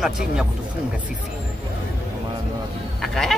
hakuna timu ya kutufunga sisi. Aka-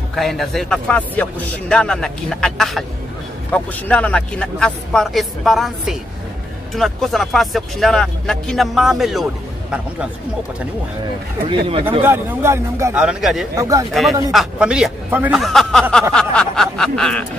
tukaenda zetu nafasi ya kushindana na kina Al Ahly, kwa kushindana na kina Aspar Esperance, tunakosa nafasi ya kushindana na kina Mamelodi. Bana, kwa mtu anasukuma huko ataniua. Na mgari, na mgari, na mgari. Ah, unanigadi, eh? Na kamata Eh, ah, familia Familia.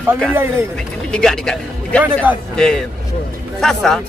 Familia ile ile. Ni gadi, gadi, Twende gadi. kazi. Eh, sasa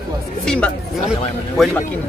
Simba kweli makini.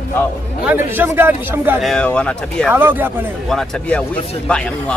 Eh, wana tabia Aloge hapa leo. wana tabia wizi mbaya mno.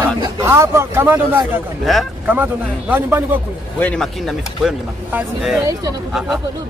Hapa Kamando naye kaka. Eh? kamando naye. Na nyumbani kwa kule. Wewe ni makini na mifuko yenu jamani. Eh,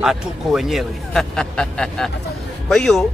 hatuko wenyewe. Kwa hiyo